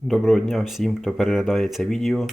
Доброго дня всім, хто переглядає це відео.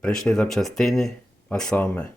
Прийшли запчастини, а саме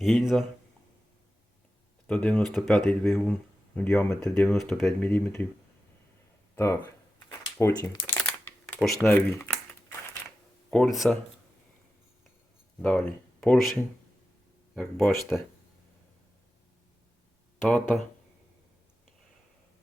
гільза 195 двигун, ну, діаметр 95 мм. Так, потім поршневі кольця. Далі поршень, як бачите, тата.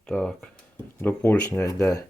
Так, до поршня йде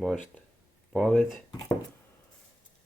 Бачите, палець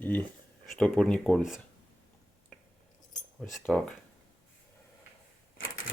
і штопорні кольця. Ось так.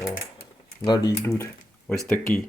О. Далі йдуть ось такі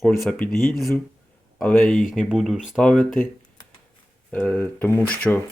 кольця під гільзу, але я їх не буду ставити, е, тому що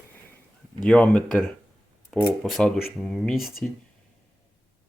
діаметр по посадочному місці,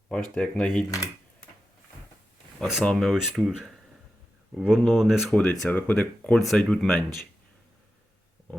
бачите, як на гільзі, а саме ось тут, воно не сходиться, виходить, кольця йдуть менші. О.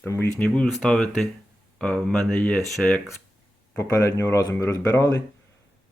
Тому їх не буду ставити. А в мене є ще як з попереднього разу ми розбирали.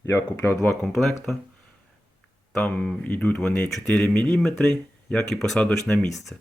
Я купляв два комплекта. Там йдуть вони 4 мм, як і посадочне місце.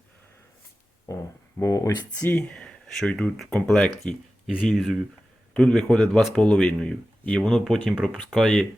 О. Бо ось ці, що йдуть в комплекті із гільзою, тут виходить 2,5. І воно потім пропускає,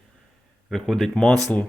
виходить масло,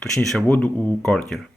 точніше воду у картер.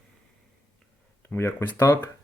Тому якось так.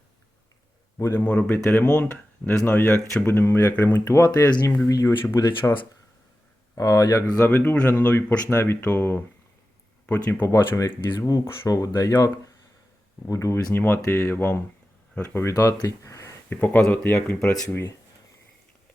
Будемо робити ремонт. Не знаю, як, чи будемо як ремонтувати, я знімлю відео, чи буде час. А як заведу вже на новій поршневі, то потім побачимо який звук, що де як. Буду знімати вам, розповідати і показувати, як він працює.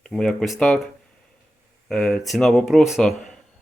Тому якось так. Е, ціна вопроса,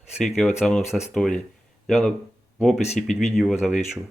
скільки оце воно все стоїть, я в описі під відео залишу.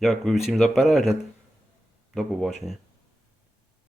Дякую всім за перегляд. До побачення.